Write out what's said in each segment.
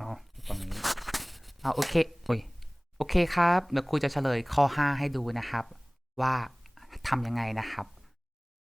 อ๋อตรงนี้เอาโอเคอุ้ยโอเคครับเดี๋ยวครูจะเฉลยข้อ 5 ให้ดูนะครับ ว่าทำยังไงนะครับ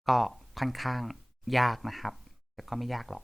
ก็ค่อนข้างยากนะครับ แต่ก็ไม่ยากหรอก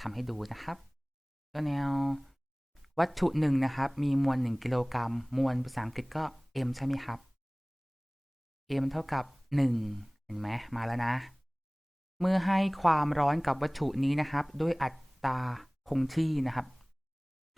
ทำให้ดูนะครับก็แนววัตถุหนึ่งนะครับ มีมวล1กิโลกรัม มวลภาษาอังกฤษก็ m ใช่ไหมครับ m เท่ากับ1เห็นไหมมาแล้วนะ เมื่อให้ความร้อนกับวัตถุนี้นะครับ ด้วยอัตรา คงที่นะครับ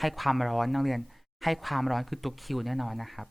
ให้ความร้อนนักเรียนให้ความร้อนคือตัว Q แน่นอนนะครับ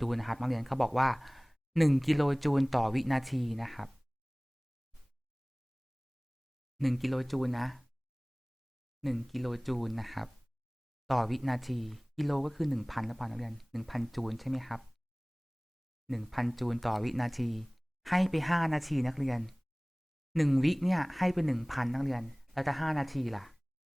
ดูนะครับนักเรียนเขาบอกว่า 1 กิโลจูลต่อวินาทีนะครับ 1 กิโลจูลนะ1กิโลจูลนะครับ ต่อวินาที กิโลก็คือ 1,000แล้วป่ะนักเรียน 1,000 จูลใช่ไหมครับ 1,000 จูลต่อวินาที ให้ไป 5 นาทีนักเรียน 1 วิเนี่ยให้ไป 1,000 นักเรียน แล้วจะ5นาทีล่ะ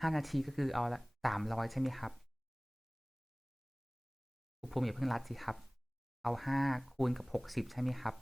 5นาทีก็คือเอาละ300ใช่ไหมครับครูภูมิอย่าเพิ่งรัดสิครับ เอา5คูณกับ60ใช่ไหมครับ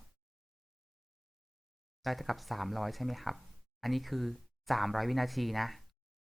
ได้เท่ากับ300ใช่ไหมครับ อันนี้คือ300วินาทีนะ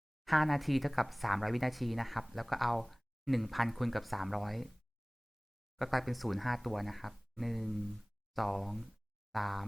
5นาทีเท่ากับ300วินาทีนะครับ แล้วก็เอา1,000คูณกับ300ก็กลายเป็น0 5ตัวนะครับ1 2 3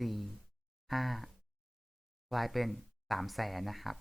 4 5กลายเป็น3แสนนะครับ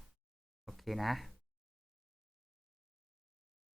โอเคนะ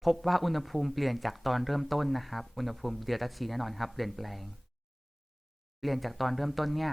พบว่าอุณหภูมิเปลี่ยนจากตอนเริ่มต้นนะครับ อุณหภูมิเดลต้าทีแน่นอนครับ เปลี่ยนแปลง เปลี่ยนจากตอนเริ่มต้นเนี่ย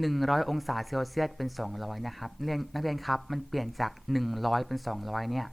หนึ่งร้อยองศาเซลเซียสเป็นสองร้อยนะครับเรียนนักเรียนครับ มันเปลี่ยนจากหนึ่งร้อยเป็นสองร้อยเนี่ย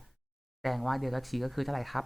แสดงว่าเดลต้าทีก็คือเท่าไหร่ครับ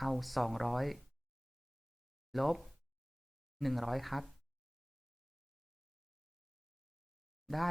เอาสองร้อยลบหนึ่งร้อยครับ ได้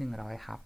หนึ่งร้อยครับ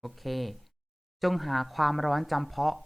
โอเค จงหาความร้อนจำเพาะ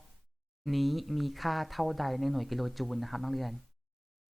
นี้มีค่าเท่าใดในหน่วยกิโลจูลนะครับนักเรียน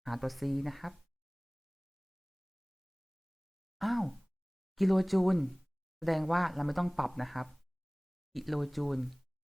หาตัว C นะครับ อ้าว กิโลจูล แสดงว่าเราไม่ต้องปรับนะครับ กิโลจูล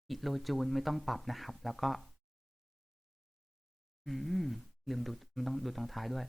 กิโลจูลไม่ต้องปรับนะครับ แล้วก็ อืมลืมดูมันต้องดูตรงท้ายด้วย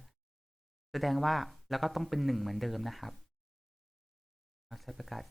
แสดงว่าแล้วก็ต้องเป็นหนึ่งเหมือนเดิมนะครับ เราใช้ประกาศ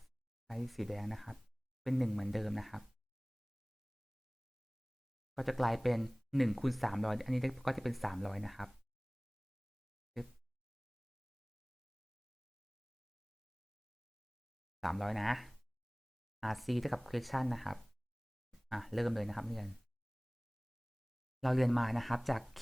ใช้สีแดงนะครับ เป็นหนึ่งเหมือนเดิมนะครับ ก็จะกลายเป็นหนึ่งคูณสามร้อยอันนี้ก็จะเป็นสามร้อยนะครับสามร้อยนะ RC เท่ากับ question นะครับ อะ เริ่มเลยนะครับเรียน เราเรียนมานะครับจาก Q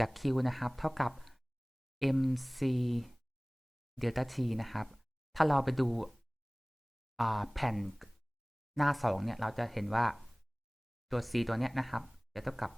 จาก Q นะครับ เท่ากับ MC delta T นะครับ ถ้าเราไปดูอ่าแผ่นหน้าสองเนี่ย เราจะเห็นว่าตัว C ตัวเนี้ยนะครับ จะเท่ากับ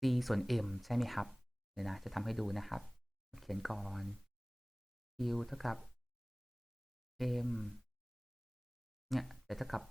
C ส่วน M ใช่ไหมครับ เดี๋ยวนะ จะทำให้ดูนะครับ เขียนก่อน Q เท่ากับ M เนี่ยจะเท่ากับ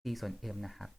C ส่วน M นะครับ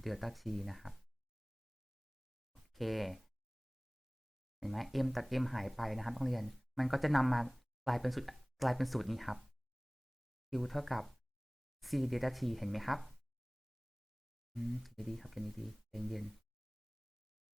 เดลต้า T นะครับ โอเค เห็นไหม m ตัด m หายไปนะครับนักเรียน มันก็จะนำมากลายเป็นสูตรกลายเป็นสูตรนี้ครับ q เท่ากับ c delta t เห็นไหมครับอืมดีครับกันดีๆใจเย็น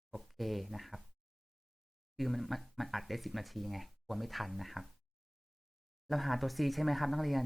โอเคนะครับ คือมันมันมันอัดได้สิบนาทีไงกลัวไม่ทันนะครับ เราหาตัว c ใช่ไหมครับ นักเรียน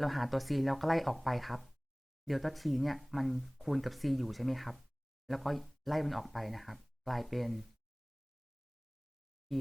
เราหาตัว c แล้วก็ไล่ออกไปครับเดลต้า t เนี่ยมันคูณกับ c อยู่ใช่ไหมครับ แล้วก็ไล่มันออกไปนะครับ กลายเป็น q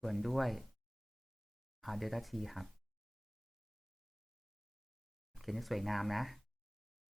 ส่วนด้วยอ่าเดลต้า t ครับเขียนให้สวยงามนะ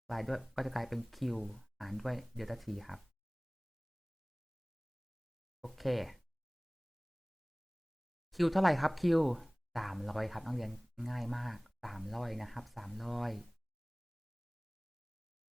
กลายด้วยก็จะกลายเป็น q หารด้วยเดลต้า t ครับ โอเค q เท่าไหร่ครับ q สามร้อยครับนักเรียนง่ายมากสามร้อยนะครับสามร้อย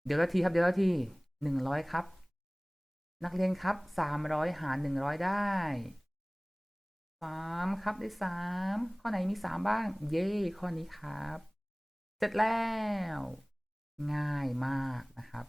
เดลต้า t ครับเดลต้า t หนึ่งร้อยครับ นักเรียนครับสามร้อยหารหนึ่งร้อยได้ สามครับได้สามข้อไหนมีสามบ้าง เย่ข้อนี้ครับ เสร็จแล้ว ง่ายมากนะครับ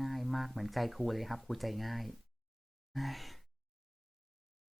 ง่ายมากเหมือนใจครูเลยครับ ครูใจง่ายเอ้ย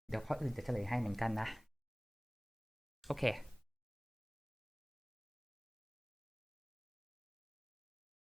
เดี๋ยวข้ออื่นจะเฉลยให้เหมือนกันนะ โอเค